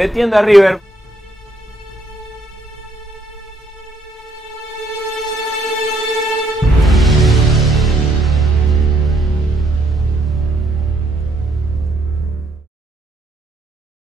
de Tienda River.